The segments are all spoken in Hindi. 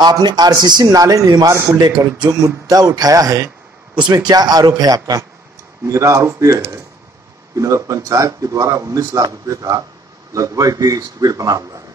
आपने आरसीसी नाले निर्माण को लेकर जो मुद्दा उठाया है, उसमें क्या आरोप है आपका? मेरा आरोप यह है कि नगर पंचायत के द्वारा 19 लाख रुपए का लगभग ये एस्टिमेट बना हुआ है।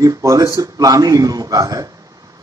ये पहले से प्लानिंग इन लोगों का है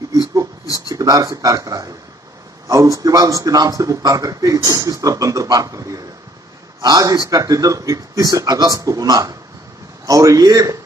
कि इसको किस ठेकेदार से कार्य कराया जाए और उसके बाद उसके नाम से भुगतान करके इसको किस तरफ़ बंदरबान कर दिया जाए आज इसका टेंडर 31 अगस्त को होना है। और ये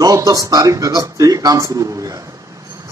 नौ दस तारीख अगस्त से ही काम शुरू हो गया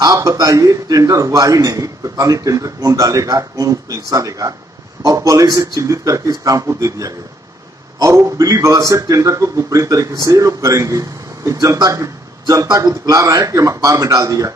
आप बताइए टेंडर हुआ ही नहीं पता नहीं टेंडर कौन डालेगा, कौन उसमें हिस्सा लेगा, और पहले से चिन्हित करके इस काम को दे दिया गया। और वो बिली भगत से टेंडर को गुपरी तरीके से ये लोग करेंगे। जनता की, जनता को दिखला रहे हैं कि हम अखबार में डाल दिया।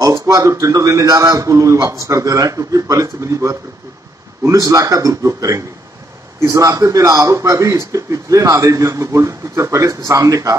और उसके बाद जो टेंडर लेने जा रहा है, उसको लोग वापस कर दे रहे हैं, क्योंकि पहले से मिली भगत करके उन्नीस लाख का दुरुपयोग करेंगे। इस नाते मेरा आरोप है, अभी इसके पिछले नाले गोल्डन पिक्चर पैलेस के सामने का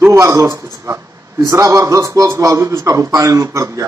दो बार ध्वस्त हो चुका तीसरा बार दस हुआ उसके बावजूद उसका भुगतान इन्होंने कर दिया।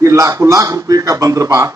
ये लाखों लाख रुपए का बंदरबान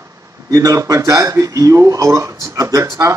ये नगर पंचायत के ईओ और अध्यक्षा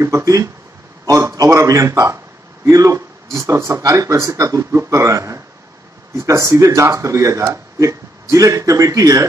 के पति और अवर अभियंता, ये लोग जिस तरह सरकारी पैसे का दुरुपयोग कर रहे हैं, इसका सीधे जाँच कर लिया जाए। एक ज़िले की कमेटी है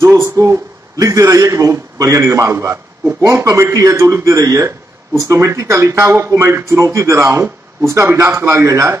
जो उसको लिख दे रही है कि बहुत बढ़िया निर्माण हुआ है। वो कौन कमेटी है जो लिख दे रही है? उस कमेटी का लिखा हुआ को मैं चुनौती दे रहा हूँ, उसका भी जाँच करा लिया जाए।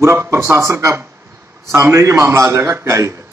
पूरा प्रशासन का सामने ये मामला आ जाएगा क्या ही है?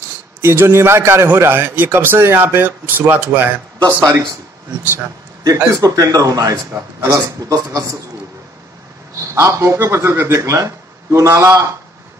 ये जो निर्माण कार्य हो रहा है ये कब से यहाँ पे शुरुआत हुआ है? दस तारीख से। अच्छा। इकतीस को टेंडर होना है इसका। अगस्त को दस अगस्त से शुरू हो गया। आप मौके पर चलकर देख लें कि वो नाला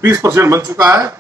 बीस परसेंट बन चुका है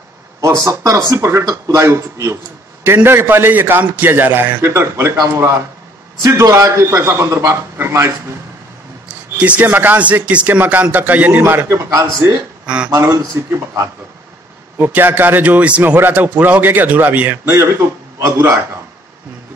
और सत्तर अस्सी परसेंट तक खुदाई हो चुकी है टेंडर के पहले ये काम किया जा रहा है। टेंडर भले काम हो रहा है। सिद्ध हो रहा है कि पैसा बंदरबान करना है इसमें। किसके मकान से किसके मकान तक का ये निर्माण? के मकान से हाँ। मानवेंद्र सिंह के मकान तक। वो क्या कार्य जो इसमें हो रहा था वो पूरा हो गया कि अधूरा भी है? नहीं अभी तो अधूरा है काम।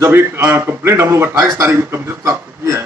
जब एक कंप्लेंट हम लोग अट्ठाईस तारीख को कंप्लेंट प्राप्त की है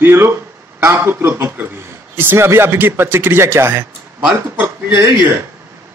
तो ये लोग काम को तुरंत बंद कर दिए हैं। इसमें अभी आपकी प्रतिक्रिया क्या है? हमारी तो प्रतिक्रिया यही है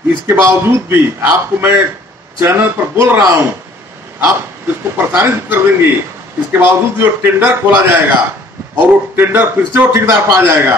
इसके बावजूद भी आपको मैं चैनल पर बोल रहा हूँ आप इसको प्रसारित कर देंगे। इसके बावजूद जो टेंडर खोला जाएगा और वो टेंडर फिर से वो ठेकेदार पा जाएगा।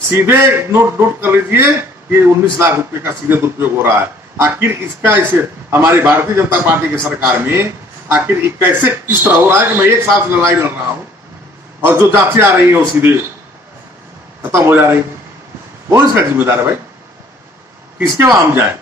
सीधे नोट नोट कर लीजिए कि 19 लाख रुपए का सीधे दुरुपयोग हो रहा है। आखिर इसका इसे हमारी भारतीय जनता पार्टी की सरकार में आखिर कैसे किस तरह हो रहा है कि मैं एक साथ लड़ाई लड़ रहा हूँ और जो जांचें आ रही है वो सीधे खत्म हो जा रही है? कौन इसका जिम्मेदार है भाई? किसके वहाँ हम जाए?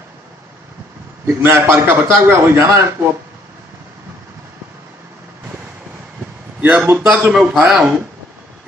एक न्यायपालिका बचा हुआ वही जाना है हमको अब। यह मुद्दा जो मैं उठाया हूँ,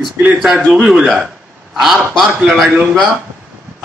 इसके लिए चाहे जो भी हो जाए, आर पार की लड़ाई लड़ूँगा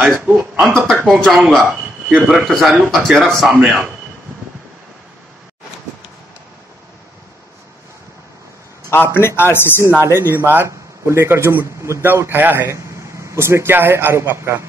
इसको अंत तक पहुंचाऊँगा। कि भ्रष्टाचारियों का चेहरा सामने आ। आपने आरसीसी नाले निर्माण को लेकर जो मुद्दा उठाया है उसमें क्या है आरोप आपका?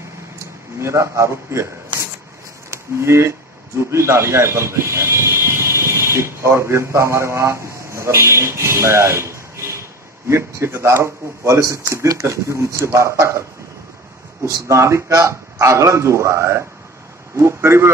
मेरा आरोप यह है ये जो भी नालियाँ बन रही हैं एक और अभियंता हमारे वहाँ नगर में नया आए ये ठेकेदारों को पहले से चिन्हित करके उनसे वार्ता करके उस नाली का आगलन जो हो रहा है वो करीब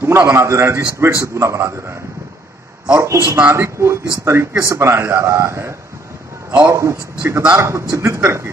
दूना बना दे रहे हैं जिस से दूना बना दे रहे। हैं और उस नाली को इस तरीके से बनाया जा रहा है, और उस ठेकेदार को चिन्हित करके,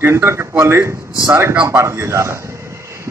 टेंडर के पहले सारे काम बांट दिया जा रहा है,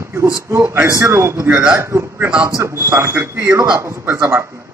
कि उसको ऐसे लोगों को दिया जाए कि उनके नाम से भुगतान करके ये लोग आपस में पैसा बांटते हैं।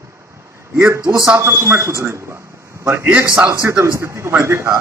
ये दो साल तक तो मैं कुछ नहीं बोला, पर एक साल से जब स्थिति को मैं देखा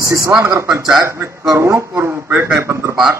सिसवा नगर पंचायत में करोड़ों करोड़ रुपए का बंदरबांट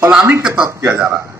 प्लानिंग के तहत किया जा रहा है।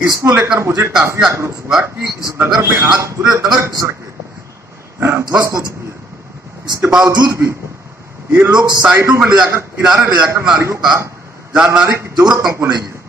इसको लेकर मुझे काफ़ी आक्रोश हुआ कि इस नगर में आज पूरे नगर की सड़कें ध्वस्त हो चुकी है। इसके बावजूद भी ये लोग साइडों में ले जाकर, किनारे ले जाकर नारियों का जहाँ नारी की ज़रूरत हमको नहीं है।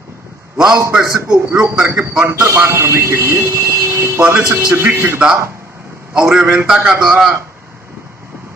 वहाँ उस पैसे को उपयोग करके बंटर बांट करने के लिए पहले से चिल्ली ठेकेदार और अभियंता का द्वारा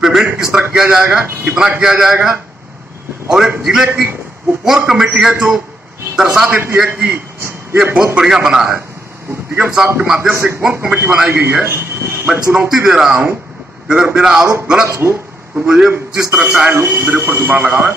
पेमेंट किस तरह किया जाएगा, कितना किया जाएगा, और एक ज़िले की वो कोर कमेटी है जो दर्शा देती है कि ये बहुत बढ़िया बना है। डीएम साहब के माध्यम से कौन कमेटी बनाई गई है, मैं चुनौती दे रहा हूँ। अगर मेरा आरोप गलत हो तो मुझे जिस तरह चाहे लोग मेरे ऊपर जुर्माना लगावे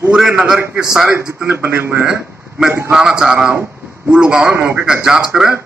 पूरे नगर के सारे जितने बने हुए हैं, मैं दिखलाना चाह रहा हूँ। वो लोग आवे मौके का जाँच करें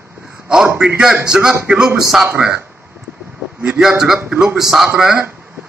और मीडिया जगत के लोग भी साथ रहे। मीडिया जगत के लोग भी साथ रहे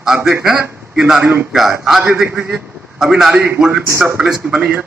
और देखें कि नारियों में क्या है। आज ये देख लीजिए, अभी नारी गोल्डन पिक्चर पैलेस की बनी है।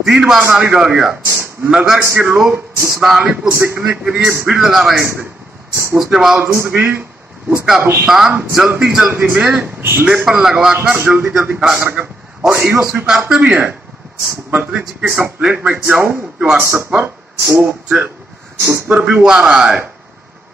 तीन बार नारी ढह गया। नगर के लोग नाली को देखने के लिए भीड़ लगा रहे थे, उसके बावजूद भी उसका भुगतान जल्दी जल्दी में लेपन लगवाकर जल्दी जल्दी खड़ा कर और ईओ स्वीकारते भी हैं। मुख्यमंत्री जी के कंप्लेंट में किया हूँ, उनके व्हाट्सएप पर, वो उस पर भी वो आ रहा है।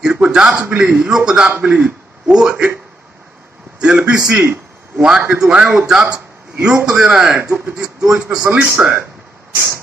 इनको जाँच मिली ईओ को जाँच मिली। वो एक एलबीसी वहाँ के जो है, वो जाँच ईओ को दे रहे हैं, जो जो इसमें संलिप्त है।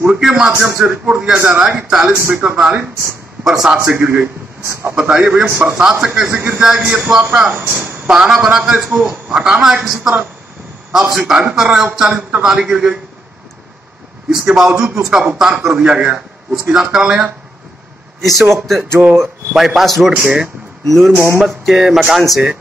उनके माध्यम से रिपोर्ट दिया जा रहा है कि 40 मीटर नाली बरसात से गिर गई। अब बताइए भैया, बरसात से कैसे गिर जाएगी ये तो आपका बहाना बनाकर इसको हटाना है किसी तरह। आप स्वीकार भी कर रहे हो चालीस मीटर नाली गिर गई। इसके बावजूद उसका भुगतान कर दिया गया। उसकी जाँच करा लें इस वक्त जो बाईपास रोड पे नूर मोहम्मद के मकान से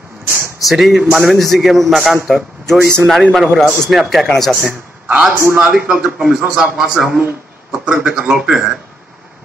श्री मानवेंद्र सिंह के मकान तक जो इसमें नाली निर्माण हो रहा है, उसमें आप क्या कहना चाहते हैं? आज वो नाली कल जब कमिश्नर साहब वहाँ से हम लोग पत्र देकर लौटे हैं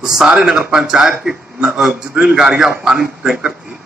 तो सारे नगर पंचायत के जितनी भी गाड़ियाँ पानी टैंकर थी,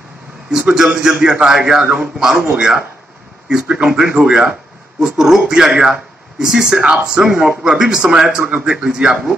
इसको जल्दी जल्दी हटाया गया। जब उनको मालूम हो गया कि इस पर कंप्लेंट हो गया उसको रोक दिया गया। इसी से आप स्वयं मौके पर अभी भी समय है, चलकर देख लीजिए आप लोग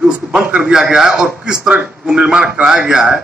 कि उसको बंद कर दिया गया है और किस तरह निर्माण कराया गया है।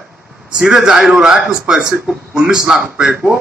सीधे ज़ाहिर हो रहा है कि उस पैसे को उन्नीस लाख रुपए को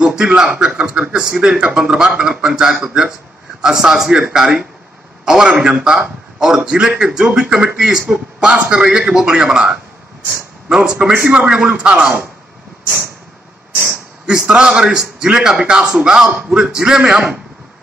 दो तीन लाख रुपए खर्च करके सीधे इनका बंदरबार नगर पंचायत अध्यक्ष अशासकीय अधिकारी और अभियंता और ज़िले के जो भी कमेटी इसको पास कर रही है कि बहुत बढ़िया बना है। मैं उस कमेटी पर भी अंगुली उठा रहा हूँ। इस तरह अगर इस ज़िले का विकास होगा और पूरे ज़िले में हम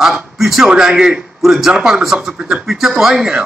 आज पीछे हो जाएँगे, पूरे जनपद में सबसे पीछे पीछे तो है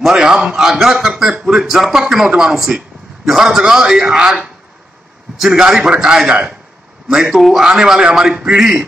मरे हम आग्रह करते हैं पूरे जनपद के नौजवानों से कि हर जगह ये आग, चिंगारी भड़काया जाए। नहीं तो आने वाले हमारी पीढ़ी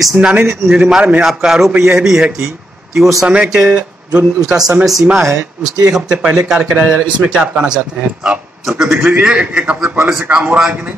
इस नानी निर्माण में आपका आरोप यह भी है कि कि वो समय के जो उसका समय सीमा है उसके एक हफ़्ते पहले कार्य कराया जा रहा है। इसमें क्या आप कहना चाहते हैं? आप चलकर देख लीजिए एक, हफ़्ते पहले से काम हो रहा है कि नहीं?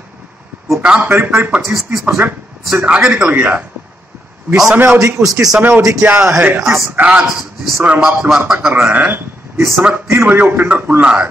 वो काम करीब करीब पच्चीस तीस परसेंट से आगे निकल गया है। समय अवधि उसकी समय अवधि क्या है? आज जिस समय हम आपसे वार्ता कर रहे हैं इस समय तीन बजे वो टेंडर खुलना है।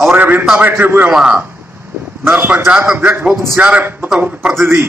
और अभियंता बैठे हुए हैं वहाँ। नगर पंचायत अध्यक्ष बहुत होशियार है मतलब प्रतिनिधि।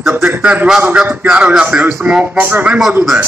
जब देखते हैं विवाद हो गया तो किनारे हो जाते हैं। इस मौके नहीं मौजूद है।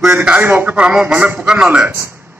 कोई अधिकारी मौके पर हम, हमें पकड़ न ले।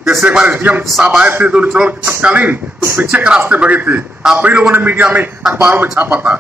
जैसे एक बार एसडीएम साहब आए थे तत्कालीन तो पीछे के रास्ते भगे थे। आप ही लोगों ने मीडिया में अखबारों में छापा था।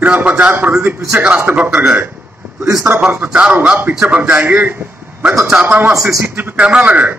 कि पंचायत प्रतिनिधि पीछे के रास्ते भग कर गए। तो इस तरह भ्रष्टाचार होगा, पीछे भग जाएँगे। मैं तो चाहता हूँ सीसीटीवी कैमरा लगे।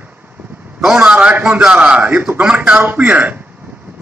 कौन आ रहा है, कौन जा रहा है? ये तो गमन के आरोपी है।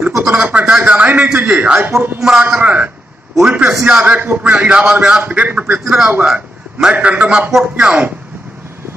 इनको तो नगर पंचायत जाना ही नहीं चाहिए। हाईकोर्ट को गुमराह कर रहे हैं। वो भी पेशी आज है कोर्ट में, इलाहाबाद में। आज डेट में पेशी लगा हुआ है। मैं कंडम ऑफ़ कोर्ट किया हूँ।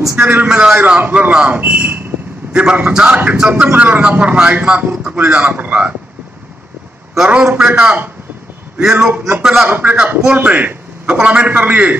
उसके लिए भी मैं लड़ाई लड़ रहा हूँ। ये भ्रष्टाचार के चलते मुझे लड़ना पड़ रहा है। इतना दूर तक मुझे जाना पड़ रहा है। करोड़ रुपए का, ये लोग नब्बे लाख रुपए का पोल में डेवलपमेंट कर लिए,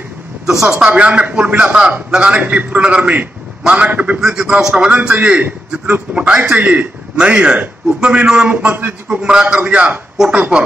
जो सस्ता अभियान में पोल मिला था लगाने के लिए पूरे नगर में। मानक के विपरीत जितना उसका वज़न चाहिए, जितनी उसकी मोटाई चाहिए, नहीं है। उसमें भी इन्होंने मुख्यमंत्री जी को गुमराह कर दिया पोर्टल पर,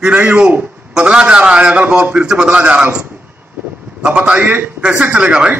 कि नहीं वो बदला जा रहा है अगल बगल फिर से बदला जा रहा है उसको। अब बताइए, कैसे चलेगा भाई?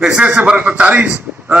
कैसे ऐसे भ्रष्टाचारी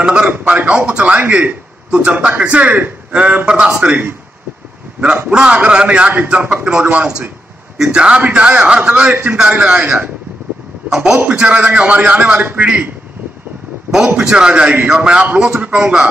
नगर पालिकाओं को चलाएँगे तो जनता कैसे बर्दाश्त करेगी? मेरा पुनः आग्रह है यहाँ के जनपद के नौजवानों से, कि जहाँ भी जाए, हर जगह एक चिंगारी लगाया जाए। हम बहुत पीछे रह जाएँगे, हमारी आने वाली पीढ़ी बहुत पीछे रह जाएगी। और मैं आप लोगों से भी कहूँगा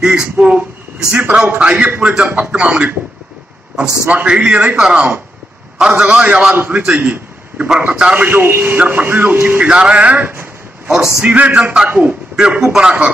कि इसको किसी तरह उठाइए पूरे जनपद के मामले को। हम के ही लिए नहीं कह रहा हूँ हर जगह आवाज़ उठनी चाहिए कि भ्रष्टाचार में जो जनप्रतिनिधि लोग जीत के जा रहे हैं और सीधे जनता को बेवकूफ़ बनाकर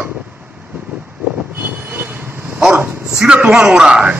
और सीधे तुहन हो रहा है।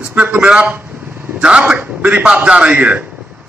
इस पर तो मेरा, जहाँ तक मेरी बात जा रही है,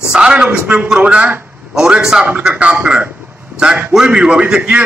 सारे लोग इसमें उग्र हो जाएँ और एक साथ मिलकर काम करें। चाहे कोई भी हो, अभी देखिए,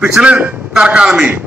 पिछले कार्यकाल में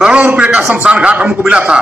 करोड़ों रुपए का शमशान घाट हमको मिला था।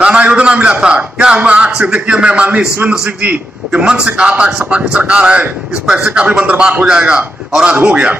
काना योजना मिला था। क्या हुआ? आँख से देखिए मैं माननीय शिवेंद्र सिंह जी के मन से कहा था सपा की सरकार है इस पैसे का भी बंदरबाट हो जाएगा और आज हो गया।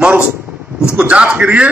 मगर उस, उसको जाँच के लिए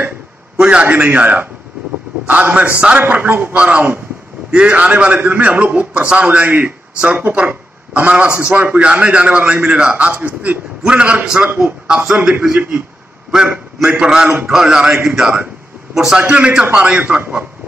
कोई आगे नहीं आया। आज मैं सारे प्रकरणों को कह रहा हूँ। ये आने वाले दिन में हम लोग बहुत परेशान हो जाएँगे। सड़कों पर हमारे पास सिसवा में कोई आने जाने वाला नहीं मिलेगा। आज की स्थिति पूरे नगर की सड़क को आप स्वयं देख लीजिए कि पैर नहीं पड़ रहा है लोग ढर जा रहे हैं गिर जा रहे हैं। मोटरसाइकिलें नहीं चल पा रही है सड़क पर।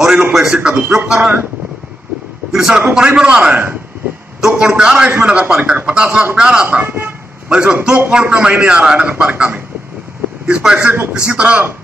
और ये लोग पैसे का दुरुपयोग कर रहे हैं। इन सड़कों को नहीं बनवा रहे हैं। दो करोड़ रुपया आ रहा है इसमें नगर पालिका का। पचास लाख रुपया आ रहा था। मैं इसमें दो करोड़ रुपया महीने आ रहा है नगर पालिका में। इस पैसे को किसी तरह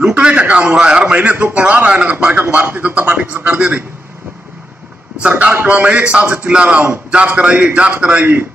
लूटने का काम हो रहा है। हर महीने दो करोड़ आ रहा है नगर पालिका को। भारतीय जनता पार्टी की सरकार दे रही है। सरकार के वहाँ मैं एक साल से चिल्ला रहा हूँ। जाँच कराइए जाँच कराइए।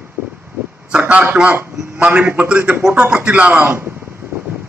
सरकार के वहाँ माननीय मुख्यमंत्री के फ़ोटो पर चिल्ला रहा हूँ।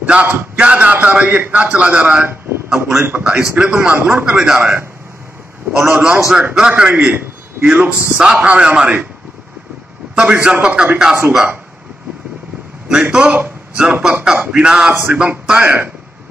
जाँच क्या जाँच आ रही है, क्या चला जा रहा है? हमको नहीं पता इसके लिए तो हम आंदोलन करने जा रहे हैं। और नौजवानों से आग्रह करेंगे कि ये लोग साथ आवे हमारे। तब इस जनपद का विकास होगा। नहीं तो जनपद का विनाश एकदम तय है।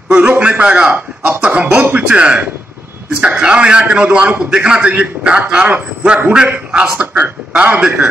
कोई रोक नहीं पाएगा। अब तक हम बहुत पीछे हैं। इसका कारण यहाँ के नौजवानों को देखना चाहिए कि क्या कारण पूरा ढूंढे आज तक का कारण देखे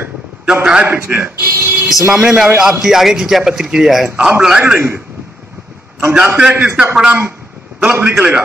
जब कहा पीछे है। इस मामले में आपकी आगे की क्या प्रतिक्रिया है? हम लड़ाई लड़ेंगे। हम जानते हैं कि इसका परिणाम गलत निकलेगा।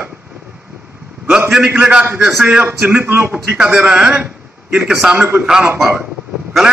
गलत ये निकलेगा कि जैसे अब चिन्हित लोगों को ठीका दे रहे हैं कि इनके सामने कोई खड़ा ना पावे। कल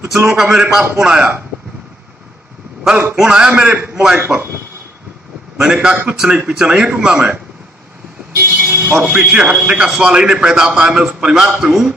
कुछ लोगों का मेरे पास फ़ोन आया। कल फ़ोन आया मेरे मोबाइल पर। मैंने कहा, कुछ नहीं, पीछे नहीं हटूँगा मैं। और पीछे हटने का सवाल ही नहीं पैदा आता है। मैं उस परिवार से हूँ।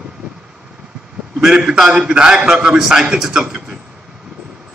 मेरे पिताजी विधायक रहकर भी साइकिल से चलते थे।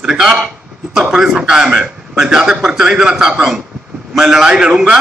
रिकॉर्ड उत्तर प्रदेश में कायम है। मैं ज़्यादा परिचय नहीं देना चाहता हूँ। मैं लड़ाई लड़ूँगा।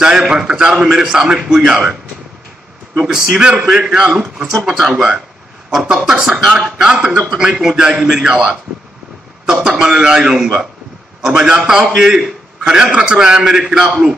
चाहे भ्रष्टाचार में मेरे सामने कोई आवे, क्योंकि सीधे रुपए का लूट खसोट बचा हुआ है। और तब तक सरकार के कान तक जब तक नहीं पहुँच जाएगी मेरी आवाज़? तब तक मैं लड़ाई लड़ूँगा। और मैं जानता हूँ कि षडयंत्र रच रहे हैं मेरे खिलाफ लोग,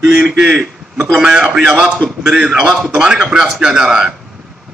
कि इनके मतलब मैं अपनी आवाज़ को, मेरे आवाज़ को दबाने का प्रयास किया जा रहा है।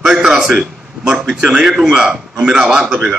कई तरह से। मर पीछे नहीं हटूँगा, और मेरा आवाज़ दबेगा।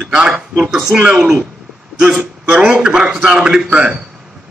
कर सुन ले वो लोग, जो करोड़ों के भ्रष्टाचार में लिप्त है।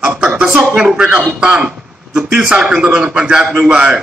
अब तक दसों करोड़ रुपए का भुगतान जो तीन साल के अंदर नगर पंचायत में हुआ है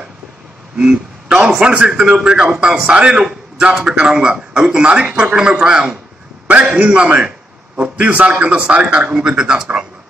टाउन फंड से इतने रुपए का भुगतान सारे लोग जाँच में कराऊँगा। अभी तो नारी प्रकरण में उठाया हूँ, बैक हूँगा मैं और तीन साल के अंदर सारे कार्यक्रमों की जाँच कराऊँगा।